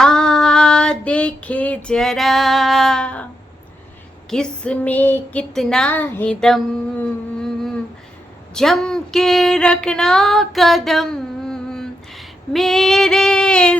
आ देखे जरा किसमें कितना है दम जम के रखना कदम मेरे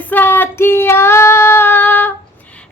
साथिया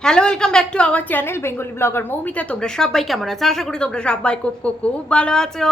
hello welcome back to our channel Bengali blogger Moumita তোমরা সবাই কেমন আছো আশা করি তোমরা সবাই খুব খুব খুব ভালো আছো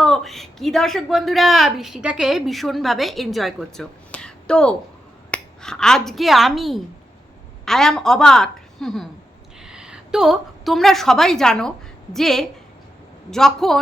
কি দর্শক বন্ধুরা বৃষ্টিটাকে ভীষণভাবে এনজয় করছো তো আজকে আমি আই অ্যাম অবাক। তো তোমরা সবাই জানো যে যখন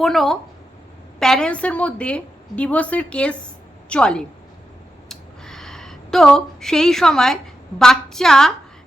কোনো প্যারেন্টসের মধ্যে ডিভোর্সের কেস চলে, তো সেই সময় বাচ্চা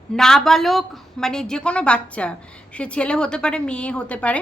নাবালক মানে যে কোনো বাচ্চা, সে ছেলে হতে পারে, মেয়ে হতে পারে,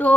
তো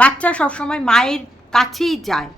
বাচ্চা সবসময় মায়ের কাছেই যায়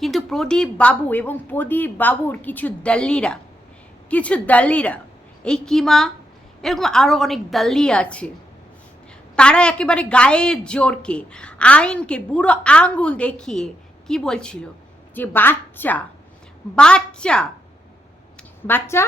কিন্তু প্রদীপ বাবু এবং প্রদীপ বাবুর কিছু দাল্লিরা কিছু দাল্লিরা। এই কিমা, এরকম আরও অনেক দাল্লি আছে। তারা একেবারে গায়ের জোরকে, আইনকে, বুড়ো আঙ্গুল দেখিয়ে কি বলছিল? যে বাচ্চা বাচ্চা বাচ্চা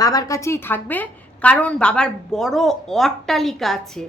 বাবার কাছেই থাকবে, কারণ বাবার বড় অট্টালিকা আছে।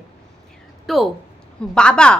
তো বাবা,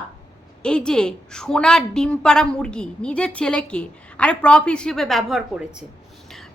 এই যে সোনার ডিম পাড়া মুরগি, নিজের ছেলেকে আরে প্রপ হিসেবে ব্যবহার করেছে।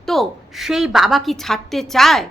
তো সেই বাবা কি ছাড়তে চায়?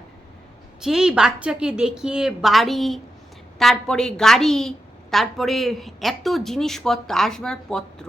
যেই বাচ্চাকে দেখিয়ে বাড়ি, তারপরে গাড়ি, তারপরে এত জিনিসপত্র, আসবাবপত্র।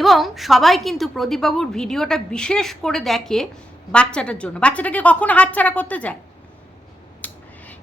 এবং সবাই কিন্তু প্রদীপবাবুর ভিডিওটা বিশেষ করে দেখে বাচ্চাটার জন্য। বাচ্চাটাকে কখনো হাতছাড়া করতে চায়?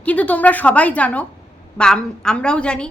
কিন্তু তোমরা সবাই জানো বা আমরাও জানি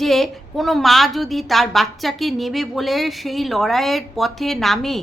যে কোনো মা যদি তার বাচ্চাকে নেবে বলে সেই লড়াইয়ের পথে নামে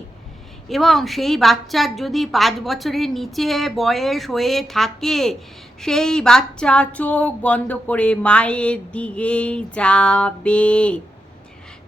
এবং সেই বাচ্চার যদি পাঁচ বছরের নিচে বয়স হয়ে থাকে, সেই বাচ্চা চোখ বন্ধ করে মায়ের দিকেই যাবে।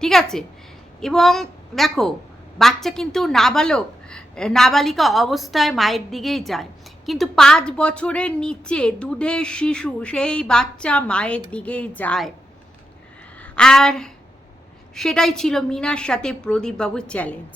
ঠিক আছে? এবং দেখো, বাচ্চা কিন্তু নাবালক, নাবালিকা অবস্থায় মায়ের দিকেই যায়। কিন্তু পাঁচ বছরের নিচে দুধের শিশু, সেই বাচ্চা মায়ের দিকেই যায়। আর সেটাই ছিল মিনার সাথে প্রদীপবাবুর চ্যালেঞ্জ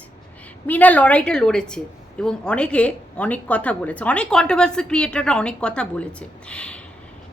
মিনা লড়াইটা লড়েছে এবং অনেকে অনেক কথা বলেছে। অনেক কন্ট্রোভার্সি ক্রিয়েটাররা অনেক কথা বলেছে।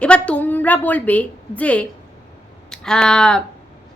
এবার তোমরা বলবে যে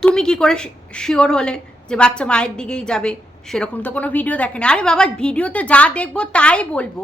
তুমি কি করে শিওর হলে যে বাচ্চা মায়ের দিকেই যাবে? সেরকম তো কোনো ভিডিও দেখেনি। আরে বাবা ভিডিওতে যা দেখব তাই বলব।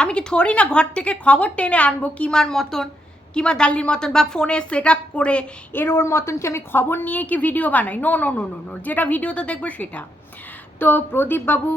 আমি কি থরি না ঘর থেকে খবর টেনে আনব কিমার মতন কিমা দাল্লির মতন বা ফোনে সেট আপ করে এর ওর মতন কি আমি খবর নিয়ে কি ভিডিও বানাই? No no no no no যেটা ভিডিওতে দেখব সেটা। তো প্রদীপবাবু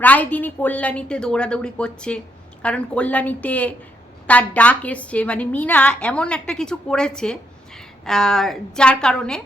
প্রায় দিনই কল্যাণীতে দৌড়াদৌড়ি করছে। কারণ কল্যাণীতে তার ডাক এসছে। মানে মিনা এমন একটা কিছু করেছে যার কারণে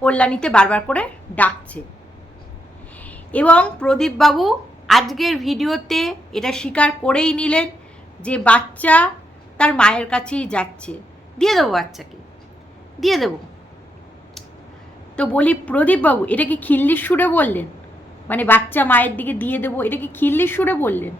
কল্যাণীতে বারবার করে ডাকছে। এবং প্রদীপবাবু আজকের ভিডিওতে এটা স্বীকার করেই নিলেন যে বাচ্চা তার মায়ের কাছেই যাচ্ছে। দিয়ে দেবো বাচ্চাকে। দিয়ে দেবো। তো বলি, প্রদীপবাবু, এটা কি খিল্লির সুরে বললেন? মানে বাচ্চা মায়ের দিকে দিয়ে দেবো, এটা কি খিল্লির সুরে বললেন?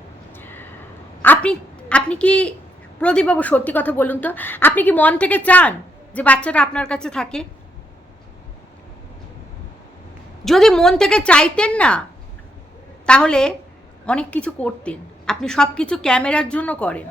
আপনি আপনি কি, প্রদীপবাবু, সত্যি কথা বলুন তো, আপনি কি মন থেকে চান যে বাচ্চাটা আপনার কাছে থাকে? যদি মন থেকে চাইতেন না, তাহলে অনেক কিছু করতেন। আপনি সব কিছু ক্যামেরার জন্য করেন।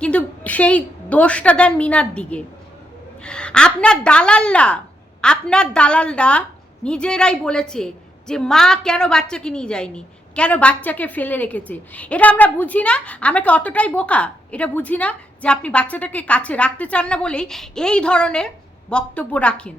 কিন্তু সেই দোষটা দেন মিনার দিকে। আপনার দালালরা আপনার দালালরা নিজেরাই বলেছে যে মা কেন বাচ্চাকে নিয়ে যায়নি, কেন বাচ্চাকে ফেলে রেখেছে। এটা আমরা বুঝি না আমরা কি অতটাই বোকা। এটা বুঝি না যে আপনি বাচ্চাটাকে কাছে রাখতে চান না বলেই এই ধরনের বক্তব্য রাখেন।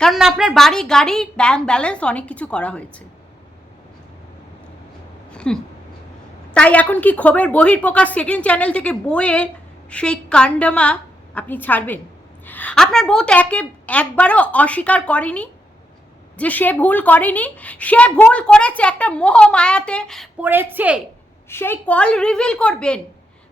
কারণ আপনার বাড়ি, গাড়ি ব্যাংক ব্যালেন্স অনেক কিছু করা হয়েছে। তাই এখন কি ক্ষোভের বহির্প্রকাশ সেকেন্ড চ্যানেল থেকে বইয়ের সেই কাণ্ডমা আপনি ছাড়বেন? আপনার বউ তো একে একবারও অস্বীকার করেনি, যে সে ভুল করেনি। সে ভুল করেছে, একটা মোহ মায়াতে পড়েছে। সেই কল রিভিল করবেন।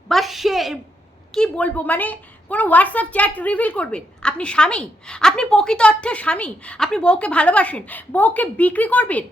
বা সে, কি বলব মানে কোনো হোয়াটসঅ্যাপ চ্যাট রিভিল করবেন। আপনি স্বামী, আপনি প্রকৃত অর্থে স্বামী, আপনি বউকে ভালোবাসেন, বউকে বিক্রি করবেন।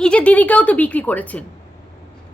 নিজের দিদিকেও তো বিক্রি করেছেন।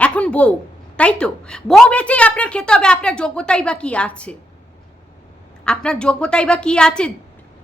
এখন বউ, তাই তো? বউ বেঁচেই আপনার খেতে হবে, আপনার যোগ্যতাই বা কি আছে? আপনার যোগ্যতাই বা কি আছে?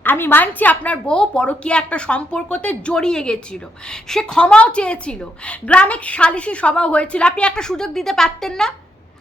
আমি মানছি আপনার বউ পরকীয়া একটা সম্পর্কতে জড়িয়ে গেছিল। সে ক্ষমাও চেয়েছিল। গ্রামে সালিশি সভা হয়েছিল। আপনি একটা সুযোগ দিতে পারতেন না?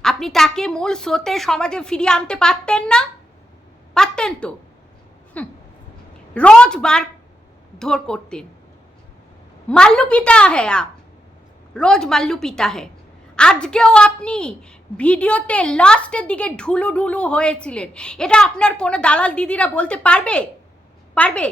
আপনি তাকে মূল স্রোতে সমাজে ফিরিয়ে আনতে পারতেন না? পারতেন তো? রোজ মার ধর করতেন। মাল্লু পিতা হ্যাঁ। আপ রোজ মাল্লু পিতা হ্যাঁ। আজকেও আপনি ভিডিওতে লাস্টের দিকে ঢুলু ঢুলু হয়েছিলেন। এটা আপনার কোনো দালাল দিদিরা বলতে পারবে? পারবে?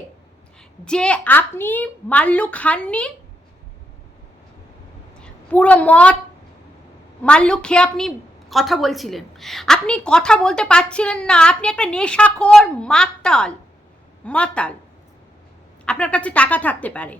যে আপনি মাল্লু খাননি, পুরো মদ মাল্লু খেয়ে আপনি কথা বলছিলেন। আপনি কথা বলতে পারছিলেন না, আপনি একটা নেশাখোর মাতাল মাতাল। আপনার কাছে টাকা থাকতে পারে।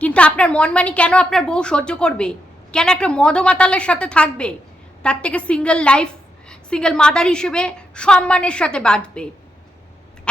কিন্তু আপনার মনমানি কেন আপনার বউ সহ্য করবে? কেন একটা মদমাতালের সাথে থাকবে? তার থেকে সিঙ্গেল লাইফ সিঙ্গেল মাদার হিসেবে সম্মানের সাথে বাঁচবে।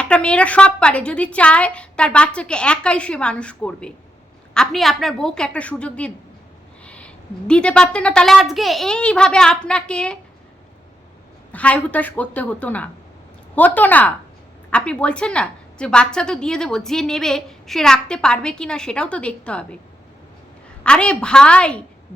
একটা মেয়েরা সব পারে, যদি চায় তার বাচ্চাকে একাই সে মানুষ করবে। আপনি আপনার বউকে একটা সুযোগ দিয়ে দিতে পারতেন না, তাহলে আজকে এইভাবে আপনাকে হাই হুতাশ করতে হতো না। হতো না। আপনি বলছেন না যে বাচ্চা তো দিয়ে দেবো, যে নেবে সে রাখতে পারবে কি না সেটাও তো দেখতে হবে। আরে ভাই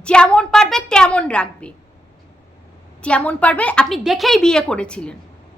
যেমন পারবে, তেমন রাখবে। যেমন পারবে, আপনি দেখেই বিয়ে করেছিলেন।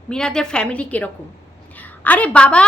মিনাদের ফ্যামিলি কীরকম? আরে বাবা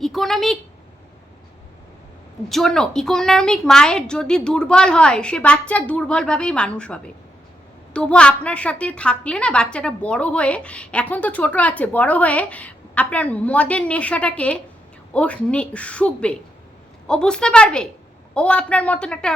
ইকোনমিক জন্য ইকোনমিক মায়ের যদি দুর্বল হয়, সে বাচ্চা দুর্বলভাবেই মানুষ হবে। তবু আপনার সাথে থাকলে না বাচ্চাটা বড় হয়ে, এখন তো ছোট আছে, বড় হয়ে আপনার মদের নেশাটাকে ও শুকবে। ও বুঝতে পারবে। ও আপনার মতন একটা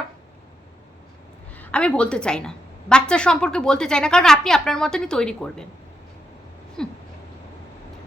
আমি বলতে চাই না। বাচ্চার সম্পর্কে বলতে চাই না, কারণ আপনি আপনার মতনই তৈরি করবেন।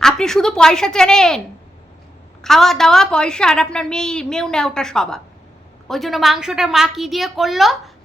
আপনি শুধু পয়সা চেনেন। খাওয়া দাওয়া পয়সা আর আপনার মেয়ে, মেয়েও নেয় ওটা স্বভাব। ওই জন্য মাংসটা মা কি দিয়ে করল?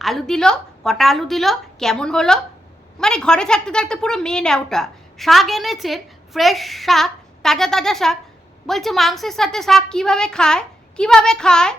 আলু দিল, কটা আলু দিল, কেমন হলো? মানে ঘরে থাকতে থাকতে পুরো মেয়ে নেয় ওটা। শাক এনেছেন, ফ্রেশ শাক, তাজা তাজা শাক। বলছে, মাংসের সাথে শাক কীভাবে খায়? কীভাবে খায়?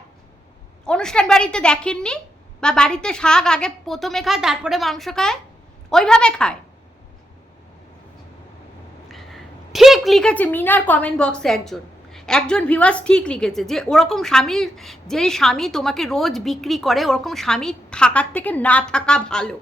অনুষ্ঠান বাড়িতে দেখেননি? বা বাড়িতে শাক আগে প্রথমে খায়, তারপরে মাংস খায়? ওইভাবে খায়। ঠিক লিখেছে মিনার কমেন্ট বক্সে একজন। একজন ভিউয়ার্স ঠিক লিখেছে যে, ওরকম স্বামীর যেই স্বামী তোমাকে রোজ বিক্রি করে, ওরকম স্বামী থাকার থেকে না থাকা ভালো।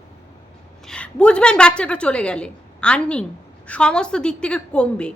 বুঝবেন বাচ্চাটা চলে গেলে। আর্নিং সমস্ত দিক থেকে কমবে।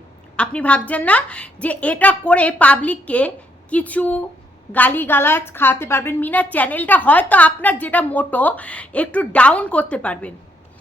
আপনি ভাবছেন না যে এটা করে পাবলিককে কিছু গালিগালাজ খাওয়াতে পারবেন। মিনার চ্যানেলটা হয়তো আপনার যেটা মোটো, একটু ডাউন করতে পারবেন।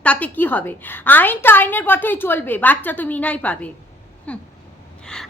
তাতে কি হবে? আইন তো আইনের পথেই চলবে, বাচ্চা তো মিনাই পাবে।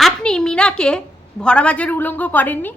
আপনি মিনাকে ভরাবাজারে উলঙ্গ করেননি?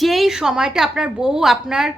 যেই সময়টা আপনার বউ আপনার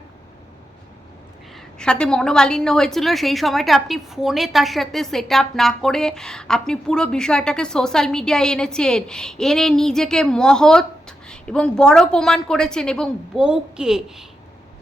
সাথে মনোমালিন্য হয়েছিল, সেই সময়টা আপনি ফোনে তার সাথে সেট না করে আপনি পুরো বিষয়টাকে সোশ্যাল মিডিয়ায় এনেছেন। এনে নিজেকে মহৎ এবং বড় প্রমাণ করেছেন এবং বউকে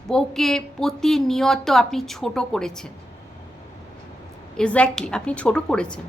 বউকে প্রতিনিয়ত আপনি ছোট করেছেন। এক্স্যাক্টলি আপনি ছোট করেছেন।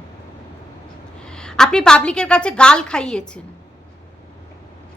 আপনি পাবলিকের কাছে গাল খাইয়েছেন।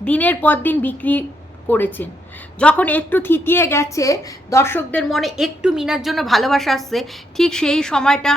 দিনের পর দিন বিক্রি করেছেন। যখন একটু থিতিয়ে গেছে, দর্শকদের মনে একটু মিনার জন্য ভালোবাসা আসছে, ঠিক সেই সময়টা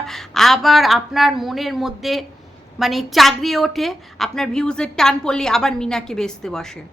আবার আপনার মনের মধ্যে মানে চাগড়িয়ে ওঠে, আপনার ভিউজের টান পড়লে আবার মিনাকে বেচতে বসেন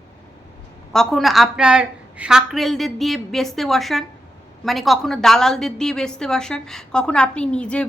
কখনো আপনার সাকরেলদের দিয়ে বেচতে বসান? মানে কখনো দালালদের দিয়ে বেচতে বসান? কখনো আপনি নিজে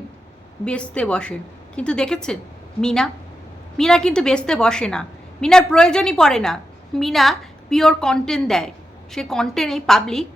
বেচতে বসেন? কিন্তু দেখেছেন, মিনা মিনা কিন্তু বেচতে বসে না। মিনার প্রয়োজনই পড়ে না। মিনা পিওর কন্টেন্ট দেয়। সে কন্টেন্ট এই পাবলিক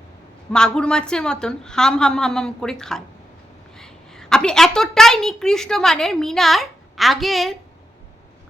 মাগুর মাছের মতন হাম হাম হাম হাম করে খায়। আপনি এতটাই নিকৃষ্ট মানের মিনার আগে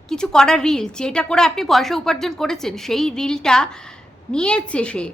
কিছু করার রিল যেটা করে আপনি পয়সা উপার্জন করেছেন, সেই রিলটা নিয়েছে সে।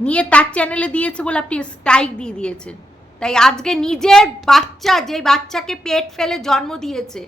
নিয়ে তার চ্যানেলে দিয়েছে বলে আপনি স্ট্রাইক দিয়ে দিয়েছেন। তাই আজকে নিজের বাচ্চা যে বাচ্চাকে পেট ফেলে জন্ম দিয়েছে,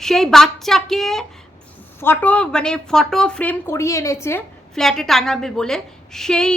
সেই বাচ্চাকে ফটো মানে ফটো ফ্রেম করিয়ে এনেছে ফ্ল্যাটে টাঙাবে বলে, সেই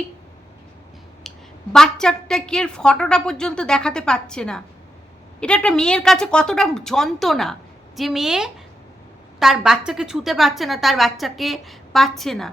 বাচ্চাটাকে ফটোটা পর্যন্ত দেখাতে পাচ্ছে না। এটা একটা মেয়ের কাছে কতটা যন্ত্রণা যে মেয়ে তার বাচ্চাকে ছুতে পারছে না, তার বাচ্চাকে পাচ্ছে না।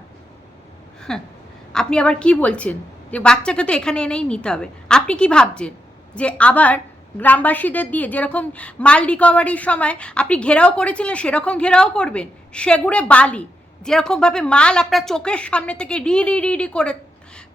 আপনি আবার কি বলছেন? যে বাচ্চাকে তো এখানে এনেই নিতে হবে। আপনি কি ভাবছেন? যে আবার গ্রামবাসীদের দিয়ে যেরকম মাল রিকভারির সময় আপনি ঘেরাও করেছিলেন, সেরকম ঘেরাও করবেন? সেগুড়ে বালি, যেরকমভাবে মাল আপনার চোখের সামনে থেকে রি রি রি রি করে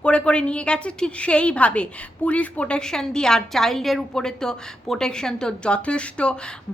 করে করে নিয়ে গেছে, ঠিক সেইভাবে। পুলিশ প্রোটেকশন দিয়ে আর চাইল্ডের উপরে তো প্রোটেকশন তো যথেষ্ট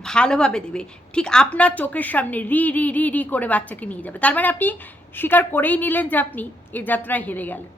ভালোভাবে দেবে। ঠিক আপনার চোখের সামনে রি রি রি রি করে বাচ্চাকে নিয়ে যাবে। তার মানে আপনি স্বীকার করেই নিলেন যে আপনি এ যাত্রায় হেরে গেলেন।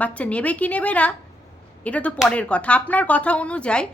বাচ্চা নেবে কি নেবে না, এটা তো পরের কথা। আপনার কথা অনুযায়ী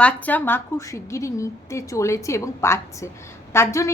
বাচ্চা মা খুব শিগগিরই নিতে চলেছে এবং পাচ্ছে। তার জন্য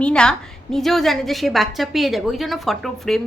মিনা নিজেও জানে যে সে বাচ্চা পেয়ে যাবে। ওই জন্য ফটো ফ্রেম,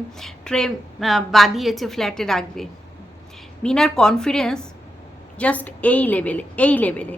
ট্রেম বাঁধিয়েছে, ফ্ল্যাটে রাখবে। মিনার কনফিডেন্স জাস্ট এই লেভেলে এই লেভেলে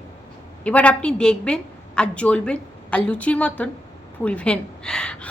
এবার আপনি দেখবেন আর জ্বলবেন আর লুচির মতন ফুলবেন।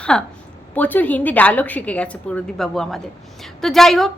হ্যাঁ প্রচুর হিন্দি ডায়লগ শিখে গেছে প্রদীপবাবু আমাদের। তো যাই হোক,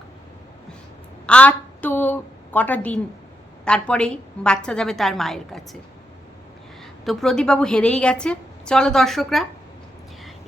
আর তো কটা দিন, তারপরেই বাচ্চা যাবে তার মায়ের কাছে। তো প্রদীপবাবু হেরেই গেছে। চলো দর্শকরা,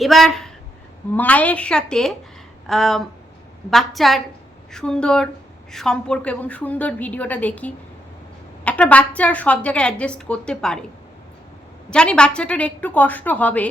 এবার মায়ের সাথে বাচ্চার সুন্দর সম্পর্ক এবং সুন্দর ভিডিওটা দেখি। একটা বাচ্চা সব জায়গায় অ্যাডজাস্ট করতে পারে। জানি বাচ্চাটার একটু কষ্ট হবে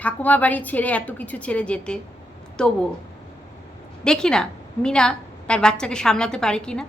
ঠাকুমা বাড়ি ছেড়ে এত কিছু ছেড়ে যেতে, তবুও। দেখি না, মিনা তার বাচ্চাকে সামলাতে পারে কি না।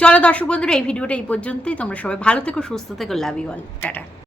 চলো দর্শক বন্ধুরা, এই ভিডিওটা এই পর্যন্তই। তোমরা সবাই ভালো থেকো, সুস্থ থেকো লাভ ইউ অল টাটা।